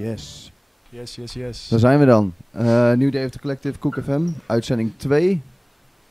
Yes. Yes, yes, yes. Daar zijn we dan. Uh, New Day of the Collective Cook FM, uitzending 2.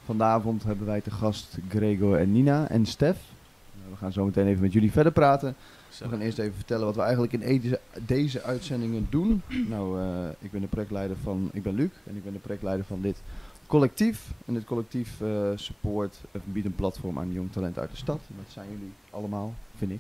Vanavond hebben wij te gast Gregor en Nina en Stef. Uh, we gaan zo meteen even met jullie verder praten. We gaan eerst even vertellen wat we eigenlijk in deze, deze uitzendingen doen. Nou, uh, ik ben de projectleider van, ik ben Luc en ik ben de projectleider van dit collectief. En dit collectief support en biedt een platform aan jong talent uit de stad. Dat zijn jullie allemaal, vind ik.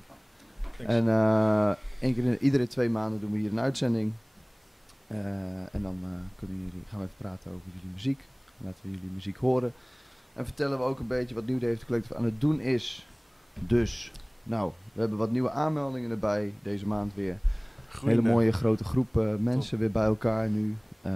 Thanks. En uh, één keer in, iedere twee maanden doen we hier een uitzending. Uh, en dan kunnen jullie, gaan we even praten over jullie muziek. Laten we jullie muziek horen. En vertellen we ook een beetje wat Day heeft Collective aan het doen is. Dus, nou, we hebben wat nieuwe aanmeldingen erbij deze maand weer. Een hele mooie grote groep uh, mensen Top. weer bij elkaar nu. Uh,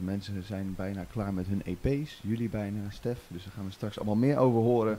mensen zijn bijna klaar met hun EP's. Jullie bijna, Stef. Dus daar gaan we straks allemaal meer over horen.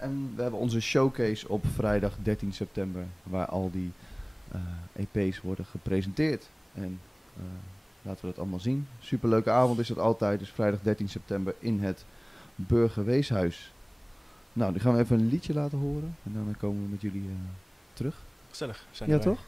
En we hebben onze showcase op vrijdag 13 september. Waar al die uh, EP's worden gepresenteerd. En laten we dat allemaal zien. Superleuke avond is dat altijd. Dus vrijdag 13 september in het Burgerweeshuis. Nou, dan gaan we even een liedje laten horen. En dan komen we met jullie uh, terug. Gezellig. Zijn ja, toch?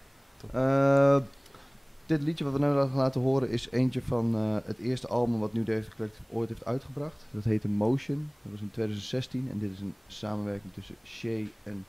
Uh, dit liedje wat we nu laten horen is eentje van uh, het eerste album wat Nu Dave Collective ooit heeft uitgebracht. Dat heette Motion. Dat was in 2016. En dit is een samenwerking tussen Shay en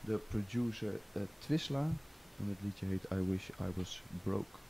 de producer Twisla. En het liedje heet I Wish I Was Broke.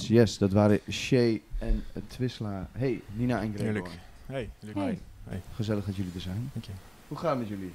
Yes, yes. Dat waren Shay en Twisla. Hey, Nina en Gregor. Heerlijk. Hey, jullie Hey. Hey. Gezellig dat jullie er zijn. Dank je. Hoe gaat het met jullie?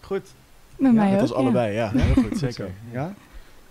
Goed. Met mij Met ook, ons ja. allebei, ja. Heel goed, Goed zeker. Ja?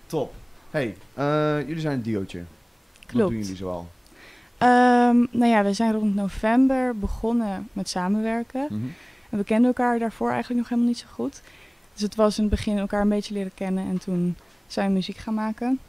Top. Hey, eh, jullie zijn een diootje. Wat Klopt. doen jullie zoal? Ehm, nou ja, we zijn rond november begonnen met samenwerken. Mhm. En we kenden elkaar daarvoor eigenlijk nog helemaal niet zo goed. Dus het was in het begin elkaar een beetje leren kennen en toen zijn we muziek gaan maken.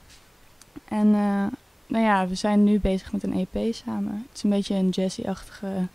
En eh, nou ja, we zijn nu bezig met een EP samen. Het is een beetje een jazzy-achtige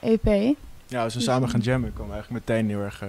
EP. Ja, als we samen gaan jammen, kwam eigenlijk meteen heel erg eh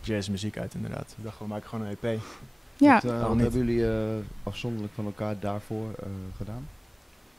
jazzmuziek uit inderdaad. We dachten, we maken gewoon een EP. Ja, Wat, eh, wat hebben jullie eh, afzonderlijk van elkaar daarvoor eh, gedaan?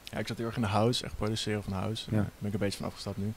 Ja, ik zat heel erg in de house, echt produceren van house. Ja. Daar ben ik een beetje van afgestapt nu.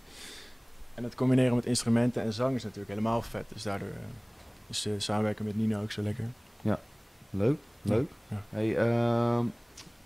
En het combineren met instrumenten en zang is natuurlijk helemaal vet. Dus daardoor is samenwerken met Nina ook zo lekker. Leuk, leuk. Ja. Hey, ehm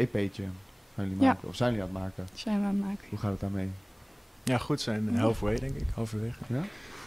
EP'tje gaan jullie Ja. maken? Of zijn jullie aan het maken? zijn we aan het maken. Hoe gaat het daarmee? Ja, goed zijn. Ja. Halfway, denk ik. Halverwege. Ja?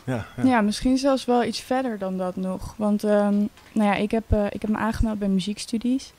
Ja, ja. Ja. misschien zelfs wel iets verder dan dat nog. Want ehm, nou ja, ik, heb, eh, ik heb me aangemeld bij muziekstudies.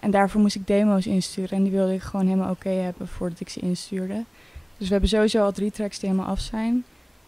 En daarvoor moest ik demo's insturen. En die wilde ik gewoon helemaal oké hebben voordat ik ze instuurde. Dus we hebben sowieso al drie tracks die helemaal af zijn.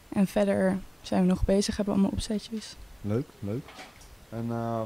En verder zijn we nog bezig, hebben allemaal opzetjes. Leuk, leuk. En eh,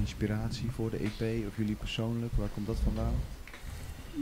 inspiratie voor de EP of jullie persoonlijk, waar komt dat vandaan?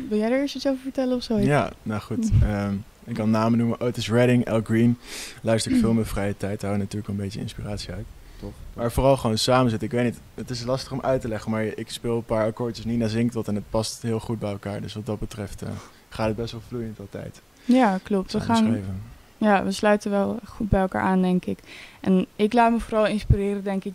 Wil jij er eerst iets over vertellen of zo? Ja, nou goed. ehm, ik kan namen noemen. Otis Redding, Al Green. Luister ik veel in mijn vrije tijd. Daar hou ik natuurlijk een beetje inspiratie uit. Tof. Maar vooral gewoon samen zitten. Ik weet niet, het is lastig om uit te leggen. Maar ik speel een paar akkoordjes. Nina zingt wat en het past heel goed bij elkaar. Dus wat dat betreft eh, gaat het best wel vloeiend altijd. Ja, klopt. We, gaan, Samenschreven. ja, we sluiten wel goed bij elkaar aan, denk ik. En ik laat me vooral inspireren, denk ik,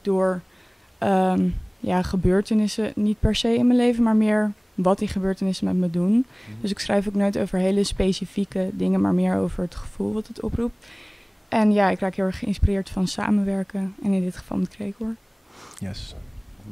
door ehm, ja, gebeurtenissen. Niet per se in mijn leven, maar meer wat die gebeurtenissen met me doen. Mhm. Dus ik schrijf ook nooit over hele specifieke dingen, maar meer over het gevoel wat het oproept. En ja, ik raak heel erg geïnspireerd van samenwerken. En in dit geval met Gregor. Yes.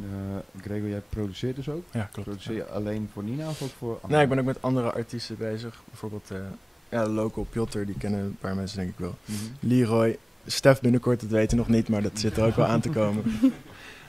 Eh, Gregor, jij produceert dus ook? Ja, klopt. Produceer je alleen voor Nina of ook voor anderen? Nee, ik ben ook met andere artiesten bezig. Bijvoorbeeld eh ja, Local Piotr, die kennen een paar mensen denk ik wel. Mhm. Leroy, Stef binnenkort, dat weten we nog niet, maar dat zit er ook wel aan te komen.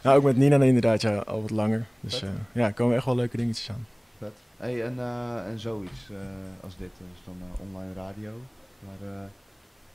Nou, ook met Nina inderdaad, ja, al wat langer. Dus eh, ja, er komen echt wel leuke dingetjes aan. Vet. Hey, en, eh, en zoiets eh, als dit, is dan online radio. Maar eh,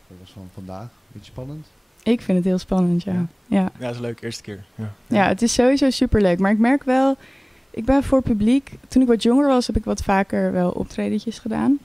dat was van vandaag. Beetje spannend. Ik vind het heel spannend, ja. Ja. Ja, Ja, dat is leuk, eerste keer. Ja. ja het is sowieso superleuk. Maar ik merk wel, ik ben voor publiek. Toen ik wat jonger was, heb ik wat vaker wel optredetjes gedaan.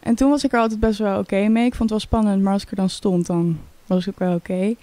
En toen was ik er altijd best wel oké mee. Ik vond het wel spannend, maar als ik er dan stond, dan was ik ook wel oké.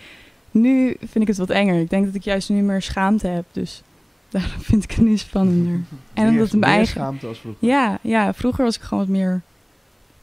Nu vind ik het wat enger. Ik denk dat ik juist nu meer schaamte heb. Dus daarom vind ik het nu spannender. En omdat het mijn eigen... schaamte als vroeger. Ja, ja, vroeger was ik gewoon wat meer...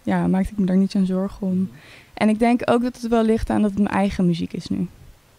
Ja, maakte ik me daar niet zo'n zorgen om. En ik denk ook dat het wel ligt aan dat het mijn eigen muziek is nu.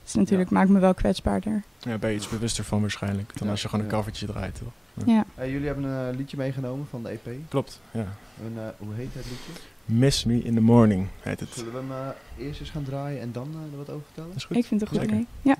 Dus natuurlijk Ja. maakt me wel kwetsbaarder. Ja, ben je iets bewuster van waarschijnlijk, dan Ja, als je gewoon een covertje draait. Toch? Ja. Hey, jullie hebben een eh, liedje meegenomen van de EP. Klopt, ja. En, eh, hoe heet het liedje? Miss Me in the Morning heet het. Zullen we hem eh, eerst eens gaan draaien en dan eh, er wat over vertellen? Dat is goed. Ik vind het een goed Zeker. idee. Ja.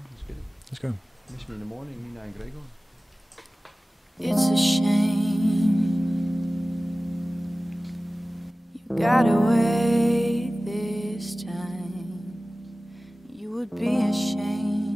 Let's go. Miss Me in the Morning, Nina en Gregor. It's a shame you got away this time. You would be ashamed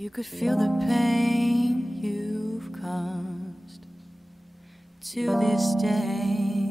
you could feel the pain you've caused to this day.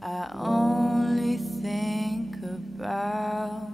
I only think about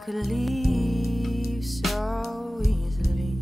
could leave so easily.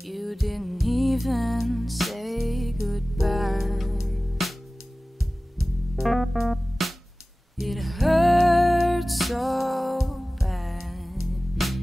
You didn't even say goodbye. It hurt so bad.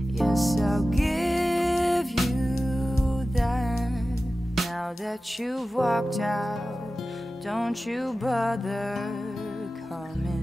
Yes, I'll give you that. Now that you've walked out, don't you bother coming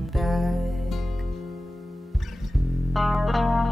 back.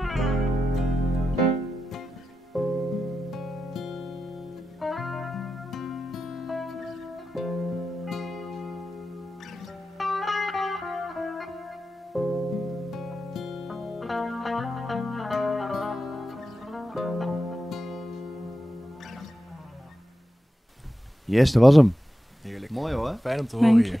Yes, dat was hem. Heerlijk. Mooi hoor. Fijn om te Dank horen je. hier.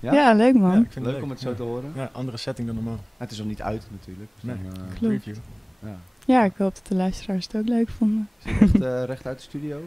Ja? Ja, leuk man. Ja, ik vind Leuk, het om het zo te horen. Ja, andere setting dan normaal. Het is nog niet uit natuurlijk. Dus Nee. dan, eh. Preview. ja. Ja, ik hoop dat de luisteraars het ook leuk vonden. Is het echt eh, recht uit de studio?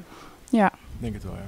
Ja, Ik denk het wel, ja.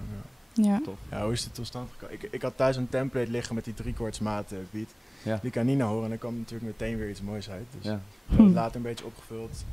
ja. ja. Tof. Ja, hoe is het tot stand gekomen? Ik, ik had thuis een template liggen met die driekoortsmaat eh, beat. Ja. Die kan Nina horen en dan kwam natuurlijk meteen weer iets moois uit. Dus Ja. het later een beetje opgevuld.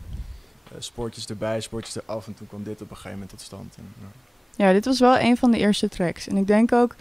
Eh, sportjes erbij, sportjes eraf en toen kwam dit op een gegeven moment tot stand. En, nou, Ja, dit was wel een van de eerste tracks. En ik denk ook,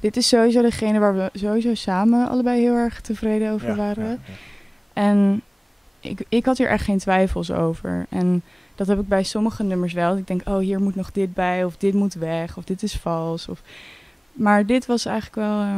dit is sowieso degene waar we sowieso samen allebei heel erg tevreden over ja, waren. ja, ja. En ik, ik had hier echt geen twijfels over. En dat heb ik bij sommige nummers wel. Ik denk, oh, hier moet nog dit bij, of dit moet weg, of dit is vals. Of... Maar dit was eigenlijk wel, eh,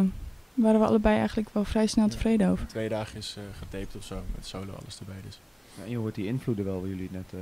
waren we allebei eigenlijk wel vrij snel tevreden over. Twee dagen is eh, getaped of zo, met solo alles erbij. Dus. Ja, en je hoort die invloeden wel, waar jullie net, eh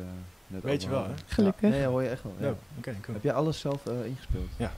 net Weet je wel, hadden. Gelukkig. Ja, nee, dat hoor je echt wel. Ja. Ja, oké, cool. Heb jij alles zelf eh, ingespeeld? Ja.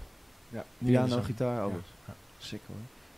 ja. Piano, gitaar, alles. Ja. Sick hoor.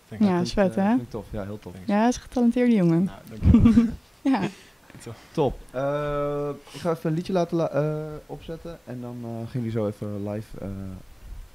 Thank Ja, is vet, eh, hè? tof. Ja, heel tof. Thanks. Ja, hij is een getalenteerde jongen. Nou, dankjewel. Ja. Top. Eh, ik ga even een liedje laten la- eh, opzetten en dan eh, gaan jullie zo even live eh,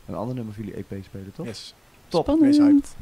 een ander nummer van jullie EP spelen, toch? Yes. Top. Wees Spannend.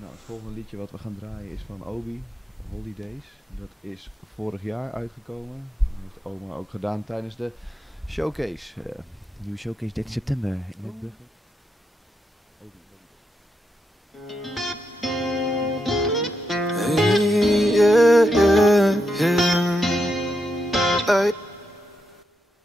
Nou, het volgende liedje wat we gaan draaien is van Obi, Holidays. Dat is vorig jaar uitgekomen. Dat heeft oma ook gedaan tijdens de showcase. eh, nieuwe showcase 13 september in het Brugge. Hey, yeah, yeah, yeah. Hey.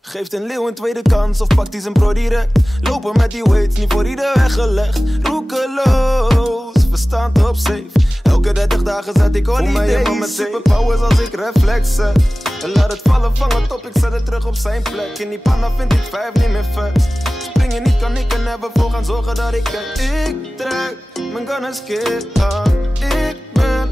Geeft een leeuw een tweede kans of pakt hij zijn pro direct. Lopen met die weights, niet voor ieder weggelegd. Roekeloos, verstand op safe. Elke 30 dagen zet ik holidays. Voor met superpowers als ik reflex zet. En laat het vallen, vang het op, ik zet het terug op zijn plek. In die panna vind ik vijf niet meer vet. Spring je niet, kan ik er never voor gaan zorgen dat ik kijk. Ik trek mijn gunners kit aan. Ik ben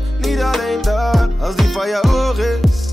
niet alleen daar als die van oor is.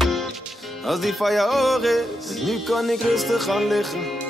Als die van oor is. Nu kan ik rustig gaan liggen.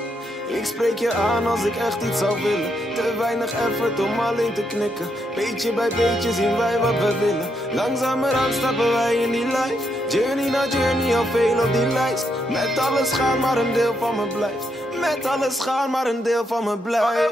Ik spreek je aan als ik echt iets zou willen. Te weinig effort om alleen te knikken. Beetje bij beetje zien wij wat we willen. Langzamerhand stappen wij in die life. Journey na journey, al veel op die lijst. Met alles gaan, maar een deel van me blijft. Met alles gaan, maar een deel van me blijft.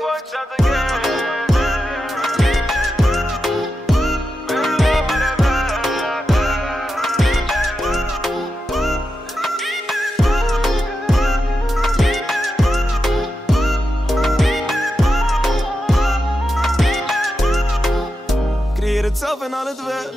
En weg.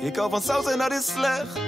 Ik hou van saus en dat is slecht.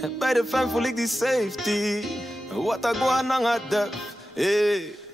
En bij de fam voel ik die safety. Wat gewoon aan het def.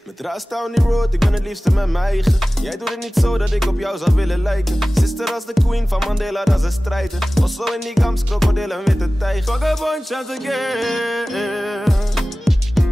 Met Rasta the road, ik ben het liefste met mijn eigen. Jij doet het niet zo dat ik op jou zou willen lijken. Sister als de queen van Mandela, dat ze strijden. Was zo in die gams, krokodil en witte tijger. Fuck a bunch once again.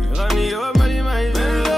Je gaat niet op met die meiden.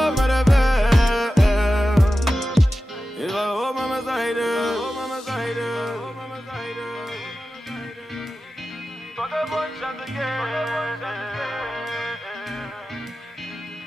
װאָרצן די יאָר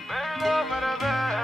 מען אַ מרדער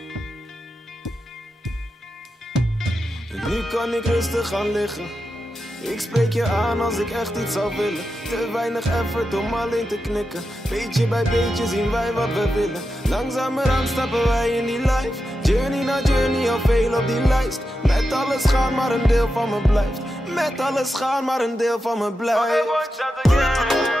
Ik spreek je aan als ik echt iets zou willen. Te weinig effort om alleen te knikken. Beetje bij beetje zien wij wat we willen. Langzamerhand stappen wij in die life. Journey na journey, al veel op die lijst. Met alles gaan, maar een deel van me blijft. Met alles gaan, maar een deel van me blijft.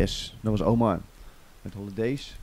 Yes, dat was Omar. Met Holidays.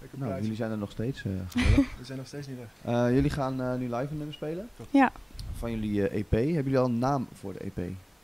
Lekker Nou, jullie zijn er nog steeds. eh. We zijn nog steeds niet weg. Eh, jullie gaan eh, nu live een nummer spelen? Ja. Van jullie EP. Hebben jullie al een naam voor de EP?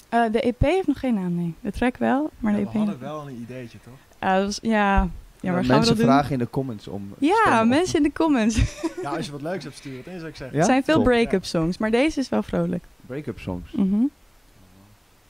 Eh, de EP heeft nog geen naam, nee. De track wel, maar Ja, de we EP hadden wel een ideetje, toch? Ja, dat was, ja. ja, maar gaan we mensen dat doen? vragen in de comments om. Ja, mensen in de comments. Ja, als je wat leuks hebt, stuur het in, zou ik zeggen. Ja? Er zijn veel break-up songs, maar deze is wel vrolijk. Break-up songs. Mhm.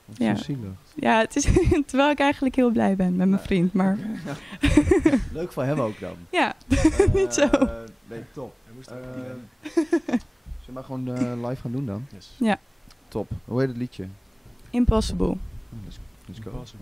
Wat Ja. Ja, het is, terwijl ik eigenlijk heel blij ben met mijn vriend, maar Leuk van hem ook dan. ja. Niet zo. Eh, nee, top. We moesten Eh. Zullen maar gewoon eh, live gaan doen dan? Yes. Ja. Top. Hoe heet het liedje? Impossible. Oh, Let's, let's go. Passen.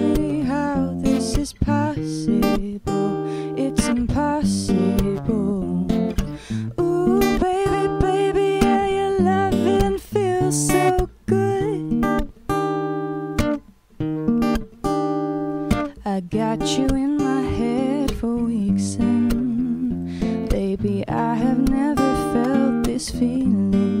This feeling.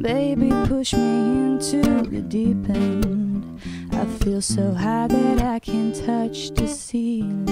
Baby, push me into the deep end. I feel so high that I can touch the ceiling.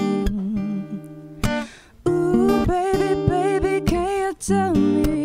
Ooh, baby, baby, can you tell me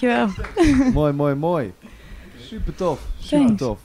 Dankjewel. mooi, mooi, mooi. Super tof. Super Thanks. tof.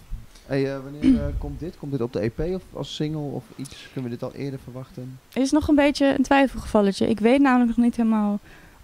Hey, eh, wanneer eh, komt dit? Komt dit op de EP of als single of iets? Kunnen we dit al eerder verwachten? Het is nog een beetje een twijfelgevalletje. Ik weet namelijk nog niet helemaal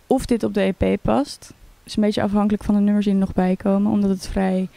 of dit op de EP past. Het is een beetje afhankelijk van de nummers die er nog bij komen. Omdat het vrij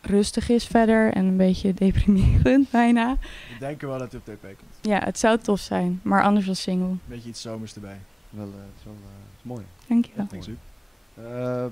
rustig is verder en een beetje deprimerend bijna. We denken wel dat het op TP komt. Ja, het zou tof zijn. Maar anders als single. Een beetje iets zomers erbij. Wel, eh, het is wel eh, mooi. Dankjewel. Thanks, Eh,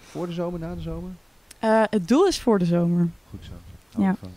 voor de zomer, na de zomer? Eh, het doel is voor de zomer. Goed zo. Ja. van.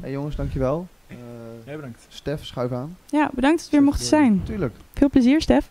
Hey jongens, dankjewel. Eh Jij bedankt. Stef, schuif aan. Ja, bedankt dat we weer mochten zijn. Tuurlijk. Veel plezier, Stef.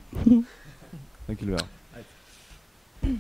Dank jullie wel.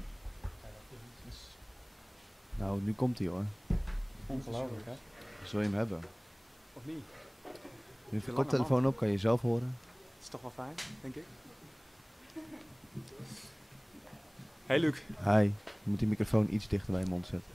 Nou, nu komt hij hoor. Ongelooflijk, hè? Zul je hem hebben? Of niet? Nu heeft de koptelefoon op, kan je jezelf horen. Dat is toch wel fijn, denk ik. Hey Luc, Hi. Je moet die microfoon iets dichter bij je mond zetten.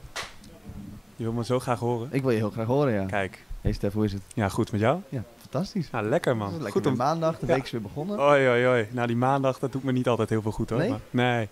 je wil me zo graag horen. Ik wil je heel graag horen, ja. Kijk, Hey Stef, hoe is het? ja goed met jou? Ja, fantastisch. Nou, lekker man. Lekker goed om... maandag, de Ja. week is weer begonnen. Oi, oi, oi. Nou, die maandag, dat doet me niet altijd heel veel goed hoor. Nee? Maar, nee.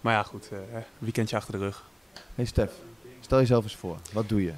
Maar ja, goed. eh, weekendje achter de rug. Hey Stef, stel jezelf eens voor. Wat doe je? Ik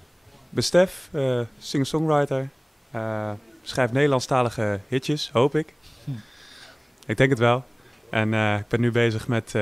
ben Stef, eh, singer-songwriter. eh schrijf Nederlandstalige hitjes, hoop ik. Hm. Ik denk het wel. En eh, ik ben nu bezig met...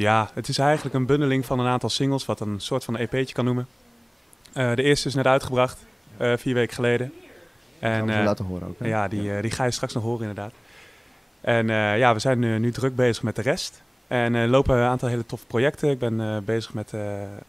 ja, het is eigenlijk een bundeling van een aantal singles... wat een soort van EP'tje kan noemen. Eh, de eerste is net uitgebracht, eh, vier weken geleden. En, eh, laten horen ook. hè? ja, die, die ga je straks nog horen inderdaad. En ja, we zijn nu, nu druk bezig met de rest. En lopen een aantal hele toffe projecten. Ik ben bezig met,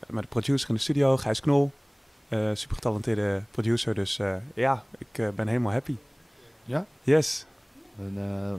met de producer in de studio, Gijs Knol. Super getalenteerde producer, dus ja, ik ben helemaal happy. Ja? Yes. En,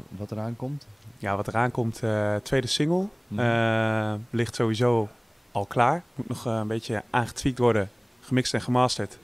wat eraan komt? Ja, wat eraan komt, eh, tweede single, Mhm. eh, ligt sowieso al klaar. Moet nog eh, een beetje aangetweakt worden, gemixt en gemasterd.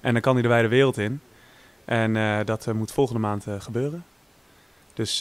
En dan kan hij de wijde wereld in. En dat moet volgende maand gebeuren. Dus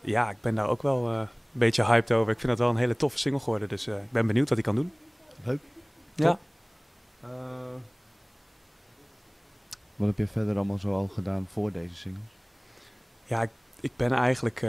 ja, ik ben daar ook wel een beetje hyped over. Ik vind dat wel een hele toffe single geworden. Dus ik ben benieuwd wat hij kan doen. Leuk. Ja. Top. Wat heb je verder allemaal zo al gedaan voor deze single? Ja, ik, ik ben eigenlijk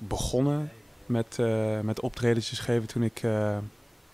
begonnen met, eh met optredens geven toen ik, eh,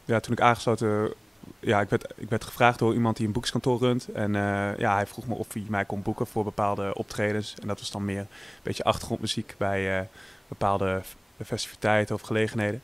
ja, toen ik aangesloten... Ja, ik werd, ik werd gevraagd door iemand die een boekskantoor runt. En eh, ja, hij vroeg me of hij mij kon boeken voor bepaalde optredens. En dat was dan meer een beetje achtergrondmuziek bij bepaalde festiviteiten of gelegenheden.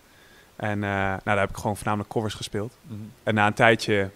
En nou, daar heb ik gewoon voornamelijk covers gespeeld. En na een tijdje,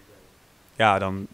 ja, dan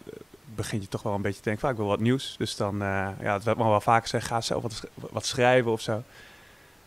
begint je toch wel een beetje te denken, van, ik wil wat nieuws. Dus dan, ja, het werd me wel vaker gezegd, ga zelf wat, wat schrijven of zo.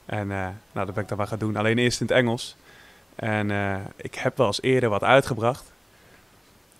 En eh, nou, dat ben ik dan maar gaan doen. Alleen eerst in het Engels. En eh, ik heb wel eens eerder wat uitgebracht.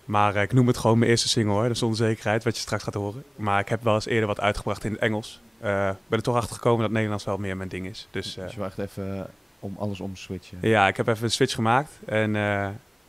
Maar eh, ik noem het gewoon mijn eerste single hoor, dat is onzekerheid, wat je straks gaat horen. Maar ik heb wel eens eerder wat uitgebracht in het Engels. Eh ben er toch achter gekomen dat Nederlands wel meer mijn ding is. Dus Dus je wacht even om alles om te switchen. ja, ik heb even een switch gemaakt. En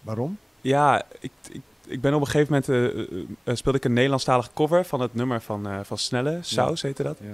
Waarom? ja, ik, ik, ik ben op een gegeven moment speelde ik een Nederlandstalige cover van het nummer van, van Snelle, Saus heette dat. Ja.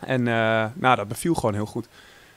En eh, nou, dat beviel gewoon heel goed.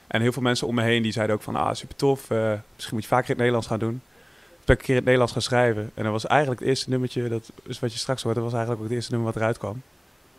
En heel veel mensen om me heen die zeiden ook van, ah, super tof, eh, misschien moet je vaker in het Nederlands gaan doen. Toen ben ik een keer in het Nederlands gaan schrijven. En dat was eigenlijk het eerste nummertje, dat is wat je straks hoort, dat was eigenlijk ook het eerste nummer wat eruit kwam.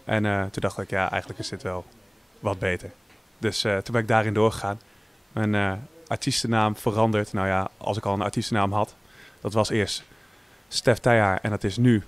En eh, toen dacht ik, ja, eigenlijk is dit wel wat beter. Dus toen ben ik daarin doorgegaan. Mijn artiestennaam veranderd. Nou ja, als ik al een artiestennaam had. Dat was eerst Stef Teijaar en dat is nu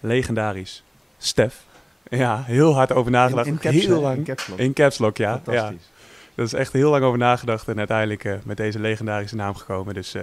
legendarisch Stef. Ja, heel hard over nagedacht. In, in caps, heel hè? lang. In caps lock. In caps lock, ja. ja. Fantastisch. Dat is echt heel lang over nagedacht en uiteindelijk eh, met deze legendarische naam gekomen. Dus eh,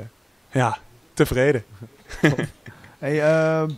ja, tevreden. Hey, ehm,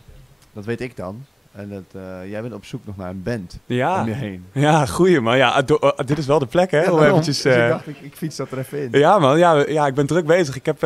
dat weet ik dan. En dat, eh, jij bent op zoek nog naar een band om je Ja, heen. ja goeie man. Ja, dit is wel de plek hè, Ja, om daarom. eventjes... Dus ik dacht, ik, ik fiets dat er even in. Ja man, ja, ja, ik ben druk bezig. Ik heb,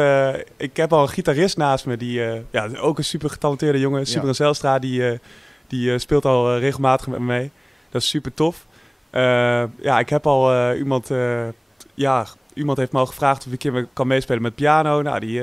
ik heb al een gitarist naast me, die ja, ook een super getalenteerde jongen, Simon Ja. Zelstra, die, die eh, speelt al eh, regelmatig met me mee. Dat is super tof. Eh, ja, ik heb al iemand, ja, iemand heeft me al gevraagd of ik een keer kan meespelen met piano. Nou, die,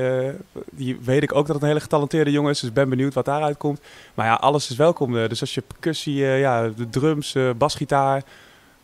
die weet ik ook dat het een hele getalenteerde jongen is, dus ik ben benieuwd wat daaruit komt. Maar ja, alles is welkom. dus als je percussie, ja, de drums, basgitaar,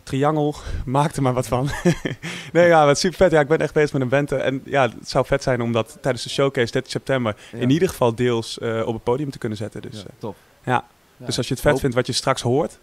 triangel, maak er maar wat van. nee, ja, wat super vet. Ja, ik ben echt bezig met een band. En ja, het zou vet zijn om dat tijdens de showcase 13 september Ja. in ieder geval deels op het podium te kunnen zetten. Dus, Ja, top. ja. Ja. dus als je het vet Hoop- vindt wat je straks hoort,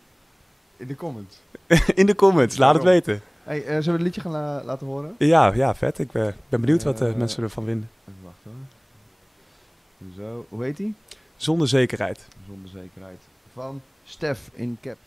In de comments. in de comments, laat het weten. Hey, eh, zullen we het liedje gaan la- laten horen? Ja, ja, vet. Ik ben, ben benieuwd wat eh, Eh, mensen ervan vinden. Even wachten hoor. Zo, hoe heet die? Zonder zekerheid. Zonder zekerheid. Van Stef in cap.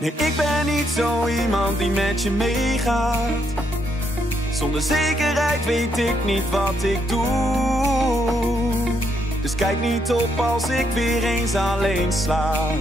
Nee, ik ben niet zo iemand die met je meegaat. Zonder zekerheid weet ik niet wat ik doe. Dus kijk niet op als ik weer eens alleen slaap.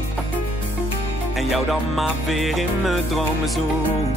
En jou dan maar weer in mijn dromen zoek.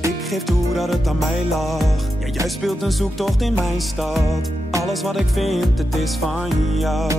Ik geef toe dat het aan mij lag. Ja, jij speelt een zoektocht in mijn stad. Alles wat ik vind, het is van jou.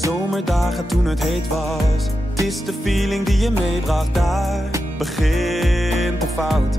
Zomerdagen toen het heet was. Het is de feeling die je meebracht daar. Begint de fout.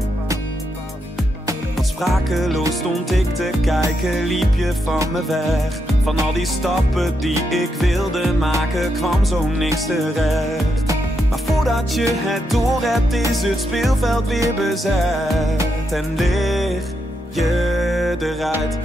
Want sprakeloos stond ik te kijken, liep je van me weg. Van al die stappen die ik wilde maken, kwam zo niks terecht. Maar voordat je het door hebt, is het speelveld weer bezet. En lig je eruit.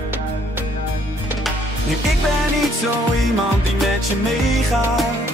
Nee, ik ben niet zo iemand die met je meegaat.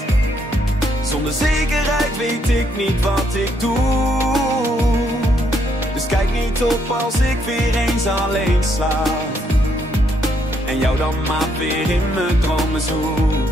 Zonder zekerheid weet ik niet wat ik doe. Dus kijk niet op als ik weer eens alleen slaap. En jou dan maar weer in mijn dromen zoek.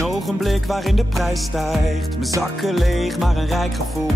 Ogenblik waarin de prijs stijgt. Mijn zakken leeg, maar een rijk gevoel.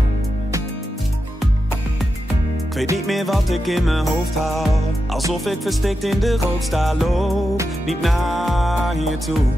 Ik weet niet meer wat ik in mijn hoofd haal. Alsof ik verstikt in de rook sta, loop niet naar je toe.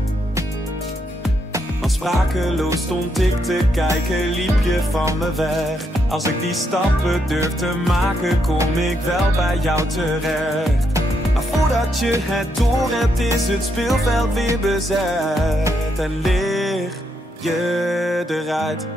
Want sprakeloos stond ik te kijken, liep je van me weg. Als ik die stappen durf te maken, kom ik wel bij jou terecht. Maar voordat je het door hebt, is het speelveld weer bezet. En lig je eruit.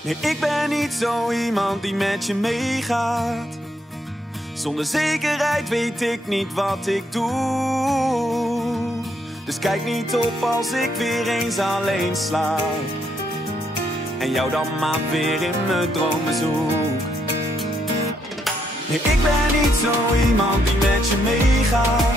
Nee, ik ben niet zo iemand die met je meegaat. Zonder zekerheid weet ik niet wat ik doe. Dus kijk niet op als ik weer eens alleen slaap. En jou dan maar weer in mijn dromen zoek. Ik ben niet zo iemand die met je meegaat.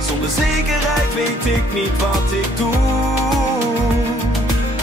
Zonder zekerheid weet ik niet wat ik doe.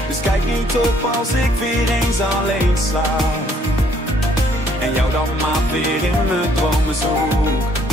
Dus kijk niet op als ik weer eens alleen slaap. En jou dan maar weer in mijn dromen zoek.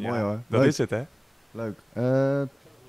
Mooi Ja, hoor. Dat Leuk. is het, hè? Leuk. Eh,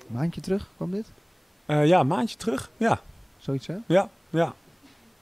maandje terug kwam dit? Eh, ja, maandje terug. Ja, Zoiets hè? ja, ja.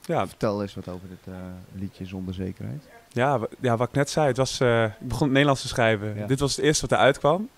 Ja, Vertel eens wat over dit eh, liedje Zonder Zekerheid. ja, ja, wat ik net zei, het was, ik begon het Nederlands te schrijven. Ja. Dit was het eerste wat eruit kwam.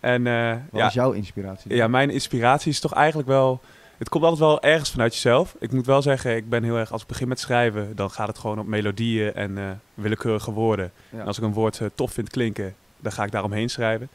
En Wat ja, is jouw inspiratie? ja, mijn inspiratie is toch eigenlijk wel... Het komt altijd wel ergens vanuit jezelf. Ik moet wel zeggen, ik ben heel erg... Als ik begin met schrijven, dan gaat het gewoon op melodieën en eh, willekeurige woorden. Ja. En als ik een woord tof vind klinken, dan ga ik daaromheen schrijven.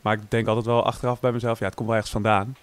Maar ik denk altijd wel achteraf bij mezelf, ja, het komt wel ergens vandaan.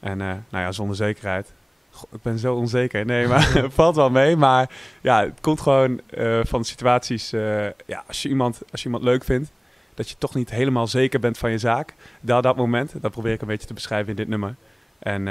En eh, nou ja, zonder zekerheid. Goh, ik ben zo onzeker. Nee, maar het valt wel mee. Maar ja, het komt gewoon eh, van situaties. eh, ja, als je, iemand, als je iemand leuk vindt, dat je toch niet helemaal zeker bent van je zaak. Dat, dat moment, dat probeer ik een beetje te beschrijven in dit nummer. En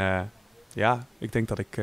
ja, ik denk dat ik...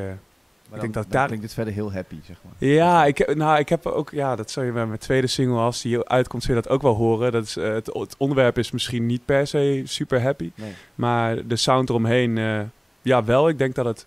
ik denk dat dan daar- klinkt het verder heel happy, zeg maar. ja, ik, heb- nou, ik heb ook, ja, dat zul je bij mijn tweede single, als die uitkomt, zul je dat ook wel horen. Dat is, eh, het, het onderwerp is misschien niet per se super happy, Nee. maar de sound eromheen, eh, ja, wel. Ik denk dat het,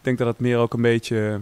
denk dat het meer ook een beetje,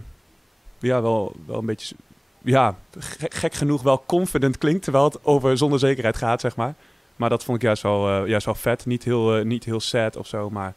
ja, wel, wel een beetje, ja, gek, gek genoeg wel confident klinkt, terwijl het over zonder zekerheid gaat, zeg maar. Maar dat vond ik juist wel, eh, juist wel vet. Niet heel, niet heel sad of zo, maar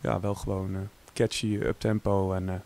ja, wel gewoon catchy, up-tempo en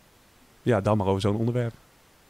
ja, dan maar over zo'n onderwerp.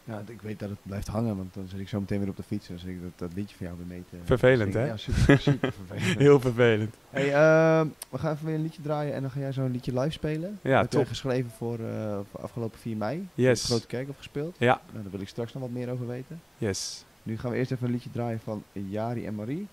Ja, ik weet dat het blijft hangen, want dan zit ik zo meteen weer op de fiets en dan zit ik dat, dat liedje van jou weer mee te Vervelend, hè? Ja, super, super vervelend. Heel vervelend. Hey, ehm, we gaan even weer een liedje draaien en dan ga jij zo'n liedje live spelen. Ja, Heb jij top. geschreven voor, eh, voor afgelopen 4 mei. Yes. Grote Kerkhof gespeeld. Ja. Nou, daar wil ik straks nog wat meer over weten. Yes. Nu gaan we eerst even een liedje draaien van Jari en Marie.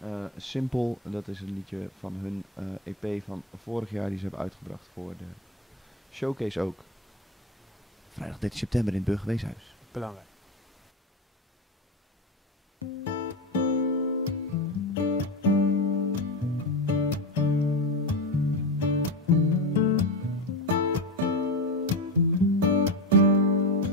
Eh Simpel, dat is een liedje van hun eh, EP van vorig jaar die ze hebben uitgebracht voor de showcase ook. Vrijdag 13 september in het Burgerweeshuis. Belangrijk.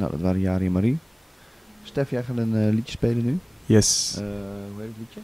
Nou, dat waren Jari en Marie. Stef, jij gaat een eh, liedje spelen nu. Yes. Eh, hoe heet het liedje?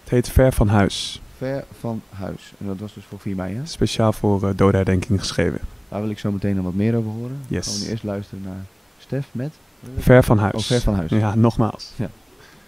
Het heet Ver van Huis. Ver van Huis. En dat was dus voor 4 mei, hè? Speciaal voor uh, dodenherdenking geschreven. Daar wil ik zo meteen nog wat meer over horen. Yes. Gaan we nu eerst luisteren naar Stef met... Ver van Huis. Oh, Ver van Huis. Ja, nogmaals.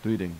Doe je ding.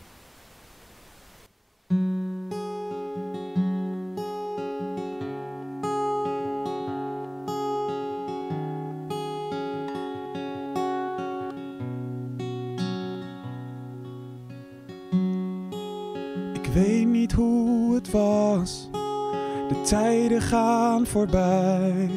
De tijden gaan voorbij.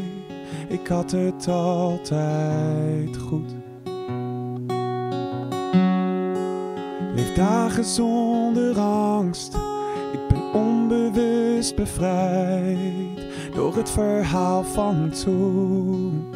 Ik had het altijd goed. Leef dagen zonder angst. Ik ben onbewust bevrijd door het verhaal van toen.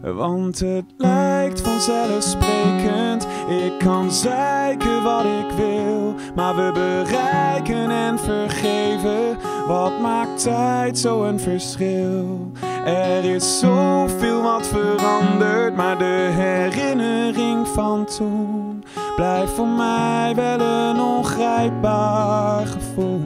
Want het lijkt vanzelfsprekend. Ik kan zeiken wat ik wil. Maar we bereiken en vergeven. Wat maakt tijd zo'n verschil? Er is zoveel wat veranderd. Maar de herinnering van toen blijft voor mij wel een ongrijpbaar gevoel.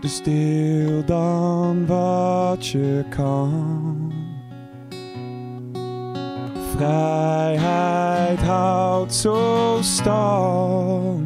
Dus deel dan wat je kan. Vrijheid houdt zo stand.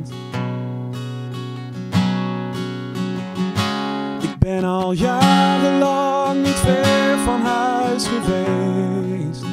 Al jarenlang niet ver van huis geweest.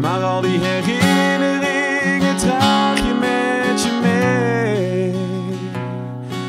Maar al die herinneringen draag je met je mee.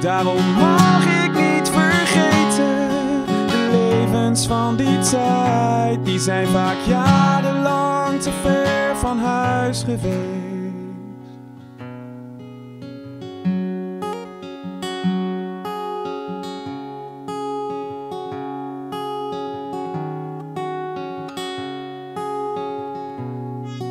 Daarom mag ik niet vergeten de levens van die tijd. Die zijn vaak jarenlang te ver van huis geweest.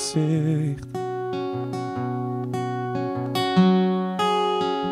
Ik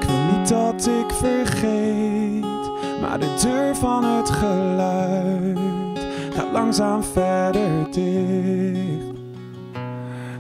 wil niet dat ik vergeet, maar de deur van het geluid gaat langzaam verder dicht.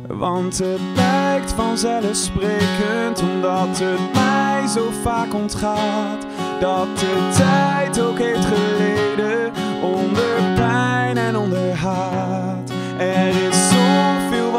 Want het lijkt vanzelfsprekend, omdat het mij zo vaak ontgaat. Dat de tijd ook heeft geleden onder pijn en onder haat. Er is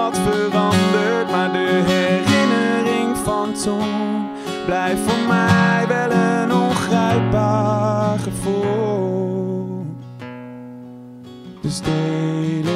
wat veranderd, maar de herinnering van toen blijft voor mij wel een ongrijpbaar gevoel. Dus deel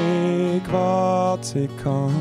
ik wat ik kan.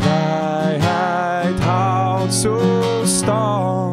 Vrijheid houdt zo stand.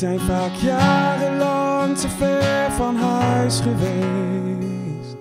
Zijn vaak jarenlang te ver van huis geweest.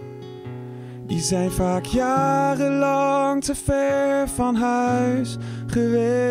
Die zijn vaak jarenlang te ver van huis geweest.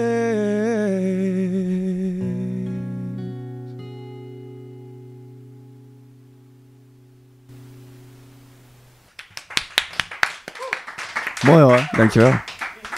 Mooi hoor. Dankjewel.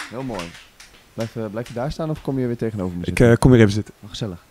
Heel mooi. Blijf, eh, blijf je daar staan of kom je weer tegenover me Ik zitten? eh, kom hier even zitten. Oh, gezellig.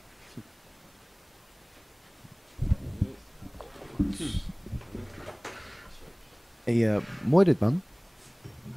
Hey, eh, mooi dit man.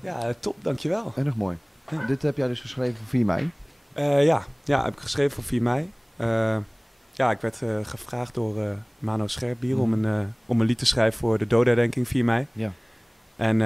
Ja, top, dankjewel. Erg mooi. Ja. Dit heb jij dus geschreven voor 4 mei. Eh, ja. ja, heb ik geschreven voor 4 mei. Eh, ja, ik werd gevraagd door Mano Scherpbier om, een, eh, om een lied te schrijven voor de dodenherdenking 4 mei. Ja. En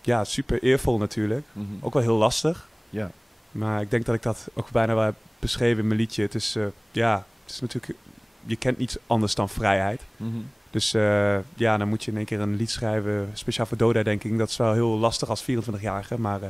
ja, super eervol natuurlijk. Ook wel heel lastig. Ja. Maar ik denk dat ik dat ook bijna wel heb beschreven in mijn liedje. Het is, ja, het is natuurlijk... Je kent niets anders dan vrijheid. Mhm. Dus eh, ja, dan moet je in één keer een lied schrijven, speciaal voor dodenherdenking. Dat is wel heel lastig als 24-jarige, maar eh,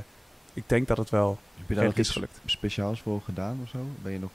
ik denk dat het wel Heb je daar redelijk is iets gelukt. speciaals voor gedaan of zo? Ben je nog...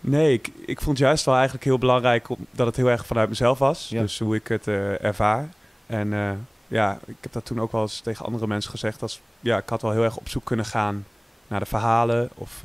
Nee, ik, ik vond juist wel eigenlijk heel belangrijk om, dat het heel erg vanuit mezelf was. Ja. Dus hoe ik het eh, ervaar. En ja, ik heb dat toen ook wel eens tegen andere mensen gezegd. Als, ja, ik had wel heel erg op zoek kunnen gaan naar de verhalen. Of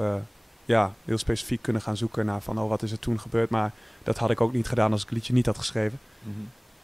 ja, heel specifiek kunnen gaan zoeken naar van, oh, wat is er toen gebeurd. Maar dat had ik ook niet gedaan als ik het liedje niet had geschreven.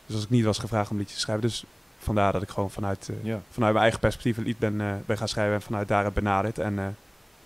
Dus als ik niet was gevraagd om een liedje te schrijven. Dus vandaar dat ik gewoon vanuit, eh, Ja. vanuit mijn eigen perspectief een lied ben, eh, ben gaan schrijven. En vanuit daar heb benaderd. En eh,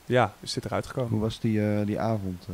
ja, is dit eruit gekomen. Hoe was die, die avond?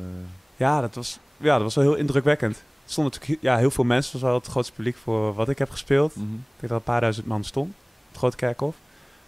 Ja, dat was, ja, dat was wel heel indrukwekkend. Er stonden natuurlijk ja, heel veel mensen. Was wel het grootste publiek voor wat ik heb gespeeld. Mhm. Ik denk dat een paar duizend man stond. Het Grote Kerkhof.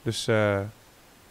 Dus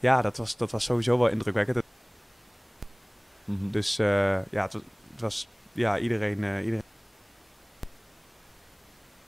ja, dat was, dat was sowieso wel indrukwekkend. Mhm. Dus eh, ja, het was, het was ja, iedereen, eh, iedereen.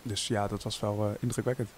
Dus ja, dat was wel eh, indrukwekkend.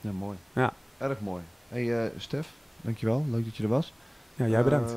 Ja, mooi. Ja. Erg mooi. Hey Stef, dankjewel. Leuk dat je er was. Ja, jij bedankt.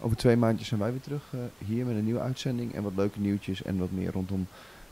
Over twee maandjes zijn wij weer terug hier met een nieuwe uitzending en wat leuke nieuwtjes en wat meer rondom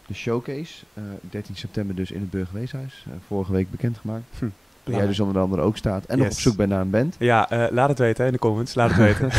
de showcase. Eh 13 september dus in het Burgerweeshuis. Vorige week bekendgemaakt. Hm, Waar jij dus onder andere ook staat en nog op zoek bent naar een band. Ja, eh, laat het weten hè, in de comments. Laat het weten.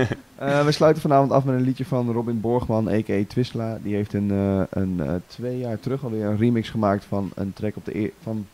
Eh, we sluiten vanavond af met een liedje van Robin Borgman, a.k.a. Twistla. Die heeft een, eh, een twee jaar terug alweer een remix gemaakt van een track op de van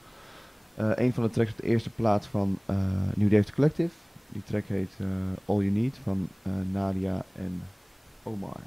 een van de tracks op de eerste plaats van New Dave Collective. Die track heet All You Need van Nadia en Omar.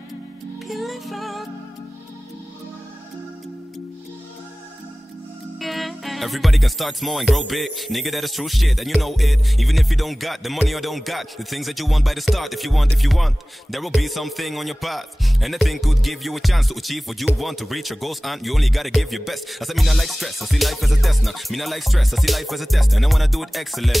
Everybody can start small and grow big. Nigga, that is true shit, and you know it. Even if you don't got the money or don't got the things that you want by the start. If you want, if you want, there will be something on your path. Anything could give you a chance to achieve what you want to reach your goals, and you only gotta give your best. I said, me not like stress, I see life as a test now. Mean, I like stress, I see life as a test, and I wanna do it excellent.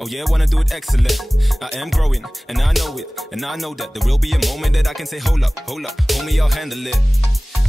Oh yeah, I wanna do it excellent. I am growing, and I know it, and I know that there will be a moment that I can say, hold up, hold up, homie, I'll handle it.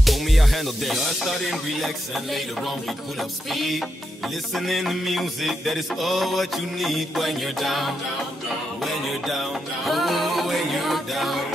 Homie, I'll handle this. You're starting relax and later on we pull up speed. Listening to music, that is all what you need when you're down. When you're down, oh, when you're down.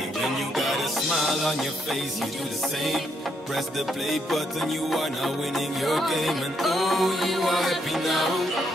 And when you got a smile on your face, you do the same. Press the play button, you are now winning your game. And oh, you are happy now.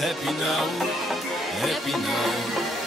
Happy now. Happy now.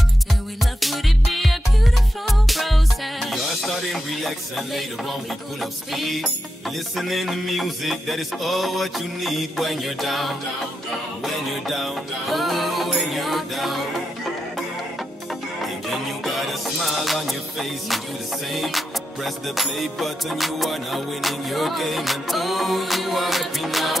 your game and oh, you are happy now,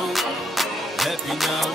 happy now,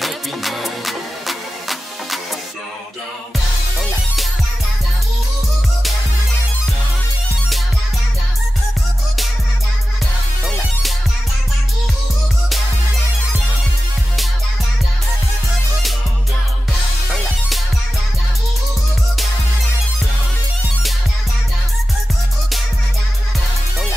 happy now.